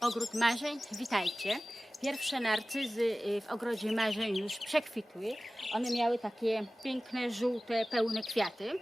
Ogród Marzeń, witajcie. Pierwsze narcyzy y, w ogrodzie marzeń już przekwitły. One miały takie piękne, żółte, pełne kwiaty.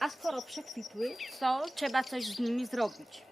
A skoro przekwitły, to trzeba coś z nimi zrobić.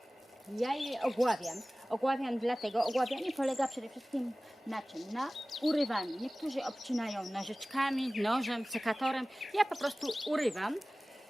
Ja je ogławiam. Ogławiam dlatego, ogławianie polega przede wszystkim na czym? Na urywaniu. Niektórzy obcinają nożyczkami, nożem, sekatorem. Ja po prostu urywam,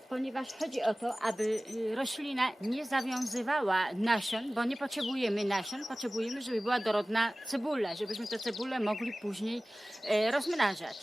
ponieważ chodzi o to, aby y, roślina nie zawiązywała nasion, bo nie potrzebujemy nasion, potrzebujemy, żeby była dorodna cebula, żebyśmy tę cebulę mogli później e, rozmnażać.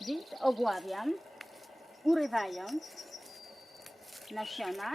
Więc ogławiam, urywając nasiona.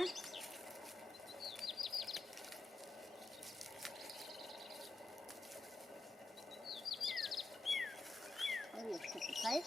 Tutaj.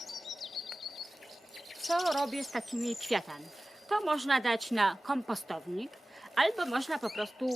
Co robię z takimi kwiatami? To można dać na kompostownik, albo można po prostu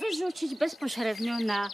wyrzucić bezpośrednio na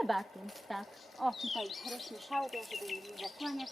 rabaty. Tak. O, tutaj rośnie szałwia, żeby jej nie zasłaniać.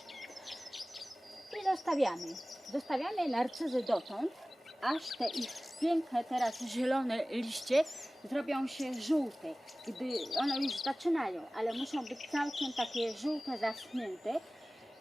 I zostawiamy. Zostawiamy narcyzy dotąd, aż te ich piękne teraz zielone liście zrobią się żółte. Gdy one już zaczynają, ale muszą być całkiem takie żółte, zaschnięte.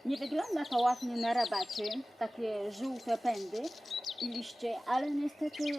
Nie wygląda to ładnie na rabacie, takie żółte pędy liście, ale niestety yy,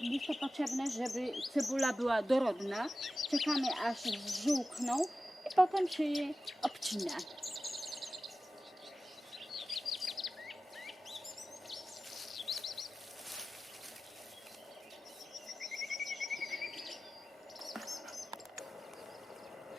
jest to potrzebne, żeby cebula była dorodna. Czekamy aż żółkną i potem się je obcina.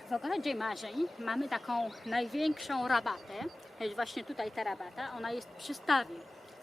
W ogrodzie marzeń mamy taką największą rabatę. Jest właśnie tutaj ta rabata. Ona jest przy stawie.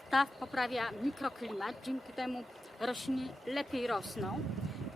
Staw poprawia mikroklimat, dzięki temu rośliny lepiej rosną.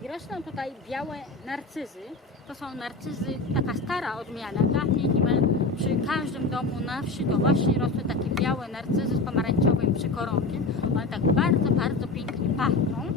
I rosną tutaj białe narcyzy. To są narcyzy, taka stara odmiana. Dawniej niemal przy każdym domu na wsi to właśnie rosły takie białe narcyzy z pomarańczowym przykoronkiem. One tak bardzo, bardzo pięknie pachną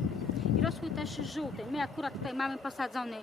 i rosły też żółte. My akurat tutaj mamy posadzone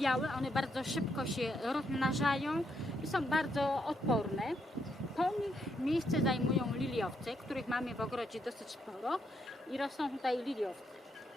białe, one bardzo szybko się rozmnażają i są bardzo odporne. Po nich miejsce zajmują liliowce, których mamy w ogrodzie dosyć sporo i rosną tutaj liliowce.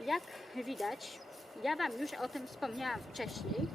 Jak widać, ja Wam już o tym wspomniałam wcześniej,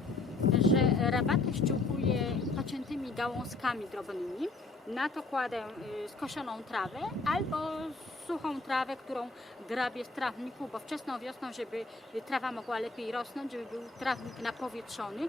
że rabatę ściółkuję pociętymi gałązkami drobnymi. Na to kładę y, skoszoną trawę albo suchą trawę, którą grabię z trawniku, bo wczesną wiosną, żeby trawa mogła lepiej rosnąć, żeby był trawnik napowietrzony.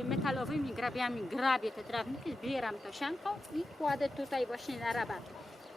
y, Metalowymi grabiami grabię te trawniki, zbieram to sianką i kładę tutaj właśnie na rabatę.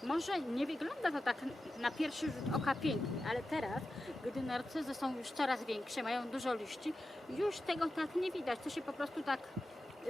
Może nie wygląda to tak na pierwszy rzut oka pięknie, ale teraz, gdy narcyzy są już coraz większe, mają dużo liści, już tego tak nie widać. To się po prostu tak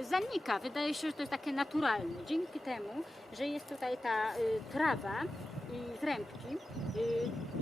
zanika. Wydaje się, że to jest takie naturalne. Dzięki temu, że jest tutaj ta y, trawa i trębki,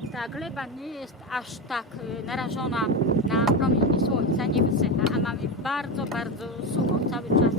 y, ta gleba nie jest aż tak y, narażona na promienie słońca, nie wysycha, a mamy bardzo, bardzo sucho. Cały czas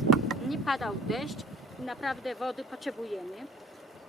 nie padał deszcz naprawdę wody potrzebujemy.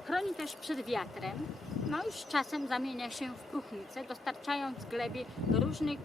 Chroni też przed wiatrem. No już czasem zamienia się w próchnicę, dostarczając glebie różnych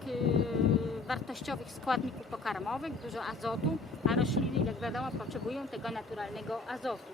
wartościowych składników pokarmowych, dużo azotu, a rośliny, jak wiadomo, potrzebują tego naturalnego azotu.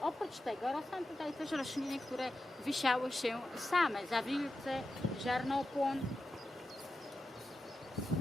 Oprócz tego rosną tutaj też rośliny, które wysiały się same, zawilce, ziarnopłon.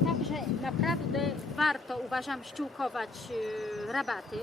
Także naprawdę warto, uważam, ściółkować yy, rabaty,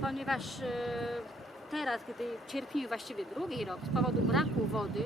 ponieważ yy, teraz, gdy cierpimy właściwie drugi rok z powodu braku wody,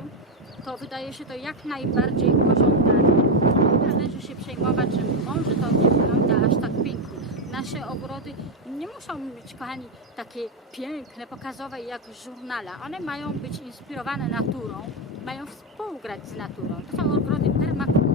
to wydaje się to jak najbardziej pożądane. Nie należy się przejmować, że może to nie wygląda aż tak pięknie. Nasze ogrody nie muszą być, kochani, takie piękne, pokazowe jak w żurnala. One mają być inspirowane naturą, mają współgrać z naturą. To są ogrody permakulturowe,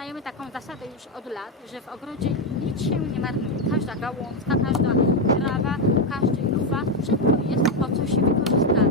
czyli my uznajemy taką zasadę już od lat, że w ogrodzie nic się nie marnuje. Każda gałązka, każda trawa, każdy kwas, wszystko jest po coś wykorzystane.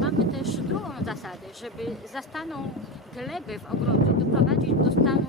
Mamy też drugą zasadę, żeby zastaną glebę w ogrodzie doprowadzić do stanu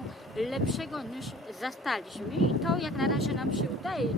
lepszego niż zastaliśmy i to jak na razie nam się udaje.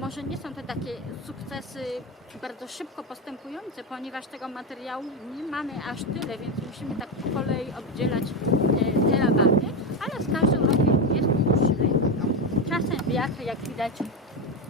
Może nie są to takie sukcesy bardzo szybko postępujące, ponieważ tego materiału nie mamy aż tyle, więc musimy tak po kolei oddzielać e, te rabaty, wiatr, jak widać,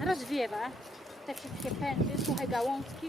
rozwiewa te wszystkie pędy, suche gałązki.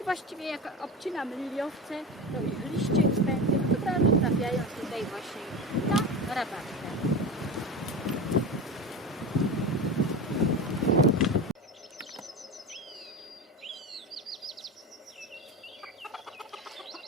I właściwie jak obcinam liliowce, to ich liście i pędy, które trafiają tutaj właśnie na rabatkę.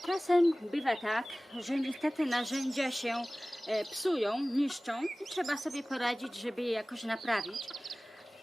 Czasem bywa tak, że niestety narzędzia się psują, niszczą i trzeba sobie poradzić, żeby je jakoś naprawić.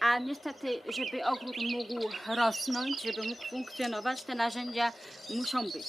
A niestety, żeby ogród mógł rosnąć, żeby mógł funkcjonować, te narzędzia muszą być.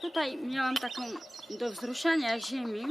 Tutaj miałam taką do wzruszania ziemi,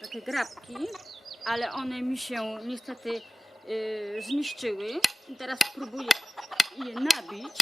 takie grabki, ale one mi się niestety y, zniszczyły. I teraz spróbuję je nabić.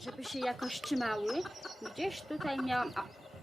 Żeby się jakoś trzymały. Gdzieś tutaj miałam o,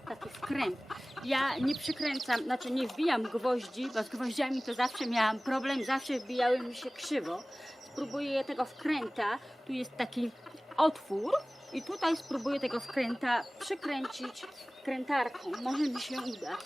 taki wkręt. Ja nie przykręcam, znaczy nie wbijam gwoździ, bo z gwoździami to zawsze miałam problem, zawsze wbijały mi się krzywo. Spróbuję tego wkręta, tu jest taki otwór i tutaj spróbuję tego wkręta przykręcić wkrętarką. Może mi się uda.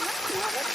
No, nawet,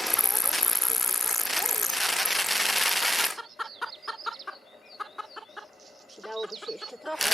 Przydałoby się jeszcze trochę,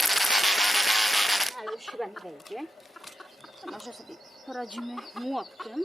ale już chyba nie wejdzie. To może sobie poradzimy młotkiem,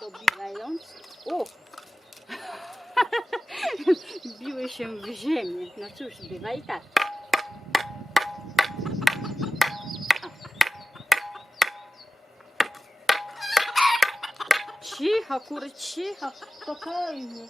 dobijając. O! Biły się w ziemię. No cóż, bywa i tak. Cicho, kury, cicho, spokojnie.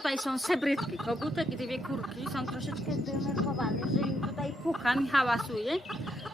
Tutaj są sebrytki, kogutek i dwie kurki. Są troszeczkę zdenerwowane, że im tutaj pukam i hałasuje.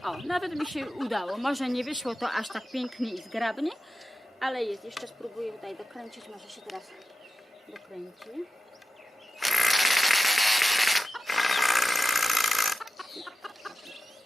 O, nawet mi się udało. Może nie wyszło to aż tak pięknie i zgrabnie, ale jest. Jeszcze spróbuję tutaj dokręcić. Może się teraz dokręci.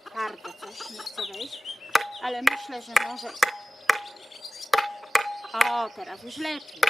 Twardo coś, nie chcę wejść. Ale myślę, że może... O, teraz już lepiej.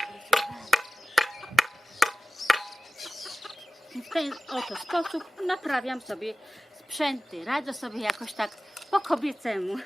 W ten oto sposób naprawiam sobie sprzęty. Radzę sobie jakoś tak po kobiecemu.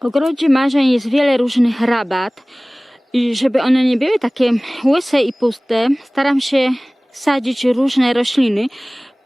W ogrodzie marzeń jest wiele różnych rabat. I żeby one nie były takie łyse i puste, staram się sadzić różne rośliny.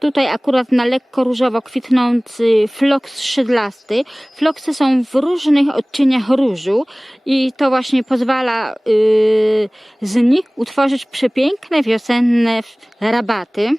Tutaj akurat na lekko różowo kwitnący floks szydlasty. Floksy są w różnych odcieniach różu i to właśnie pozwala yy, z nich utworzyć przepiękne wiosenne rabaty.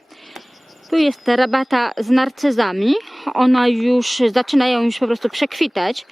Tu jest rabata z narcyzami. Ona już zaczynają już po prostu przekwitać.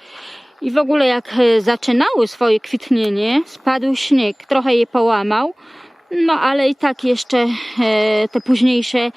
I w ogóle jak e, zaczynały swoje kwitnienie, spadł śnieg, trochę je połamał. No ale i tak jeszcze e, te późniejsze,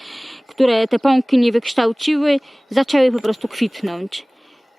które te pąki nie wykształciły, zaczęły po prostu kwitnąć.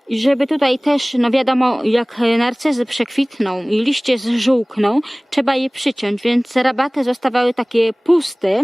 I żeby tutaj też, no wiadomo, jak narcyzy przekwitną i liście zżółkną, trzeba je przyciąć, więc rabaty zostawały takie puste.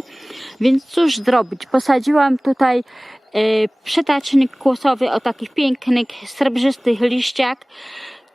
Więc cóż zrobić? Posadziłam tutaj e, przytacznik kłosowy o takich pięknych, srebrzystych liściach.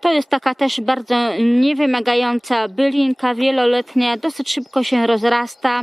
To jest taka też bardzo niewymagająca bylinka wieloletnia, dosyć szybko się rozrasta.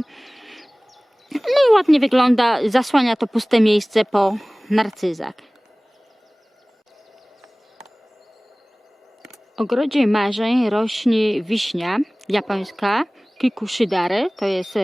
No i ładnie wygląda, zasłania to puste miejsce po narcyzach. W ogrodzie marzeń rośnie wiśnia japońska, kikushidare. To jest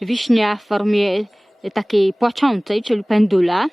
wiśnia w formie takiej płaczącej, czyli pendula.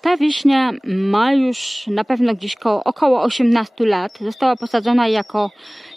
Ta wiśnia ma już na pewno gdzieś koło, około 18 lat. Została posadzona jako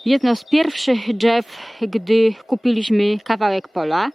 jedno z pierwszych drzew, gdy kupiliśmy kawałek pola.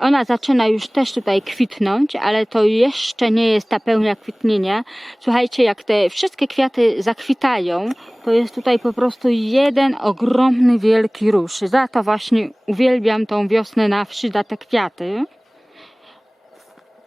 Ona zaczyna już też tutaj kwitnąć, ale to jeszcze nie jest ta pełnia kwitnienia. Słuchajcie, jak te wszystkie kwiaty zakwitają, to jest tutaj po prostu jeden ogromny, wielki róż. Za to właśnie uwielbiam tą wiosnę na wsi za te kwiaty.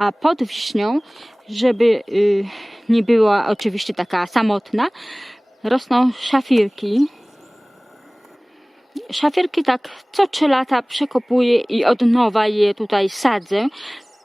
A pod wiśnią, żeby y, nie była oczywiście taka samotna, rosną szafirki. Szafirki tak co 3 lata przekopuję i od nowa je tutaj sadzę,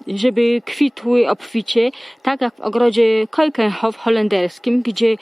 żeby kwitły obficie, tak jak w ogrodzie Keukenhof holenderskim, gdzie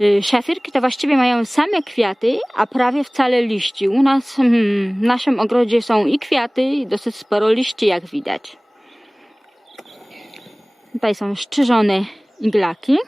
y, szafirki to właściwie mają same kwiaty, a prawie wcale liści. U nas hmm, w naszym ogrodzie są i kwiaty, i dosyć sporo liści, jak widać. Tutaj są szczyżone iglaki.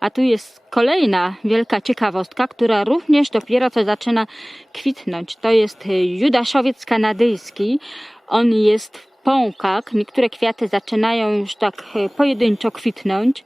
A tu jest kolejna wielka ciekawostka, która również dopiero co zaczyna kwitnąć. To jest y, judaszowiec kanadyjski. On jest w pąkach. Niektóre kwiaty zaczynają już tak e, pojedynczo kwitnąć.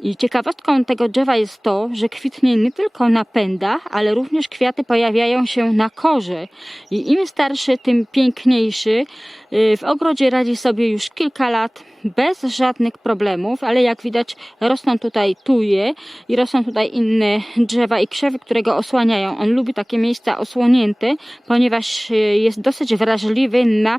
I ciekawostką tego drzewa jest to, że kwitnie nie tylko na pędach, ale również kwiaty pojawiają się na korze. I im starszy, tym piękniejszy. Y, W ogrodzie radzi sobie już kilka lat bez żadnych problemów, ale jak widać rosną tutaj tuje i rosną tutaj inne drzewa i krzewy, które go osłaniają. On lubi takie miejsca osłonięte, ponieważ y, jest dosyć wrażliwy na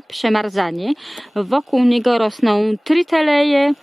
przemarzanie. Wokół niego rosną triteleje,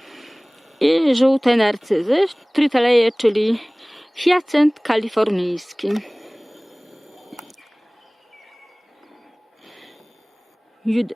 i żółte narcyzy. Triteleje, czyli hiacynt kalifornijski.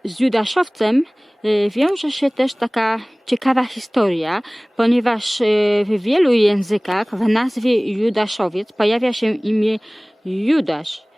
Z Judaszowcem y, wiąże się też taka ciekawa historia, ponieważ y, w wielu językach w nazwie Judaszowiec pojawia się imię Judasz.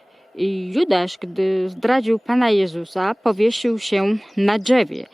Judasz, gdy zdradził Pana Jezusa, powiesił się na drzewie.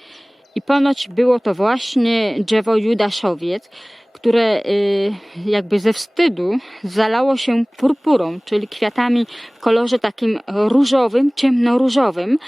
I ponoć było to właśnie drzewo Judaszowiec, które y, jakby ze wstydu zalało się purpurą, czyli kwiatami w kolorze takim różowym, ciemnoróżowym.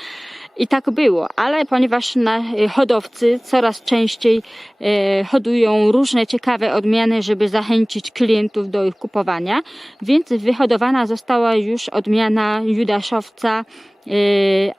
I tak było, ale ponieważ na, y, hodowcy coraz częściej e, hodują różne ciekawe odmiany, żeby zachęcić klientów do ich kupowania, więc wyhodowana została już odmiana judaszowca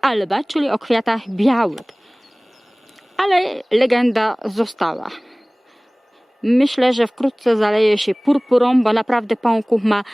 alba, czyli o kwiatach białych ale legenda została. Myślę, że wkrótce zaleje się purpurą, bo naprawdę pąków ma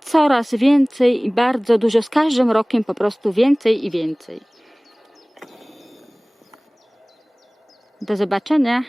coraz więcej i bardzo dużo. Z każdym rokiem po prostu więcej i więcej. Do zobaczenia.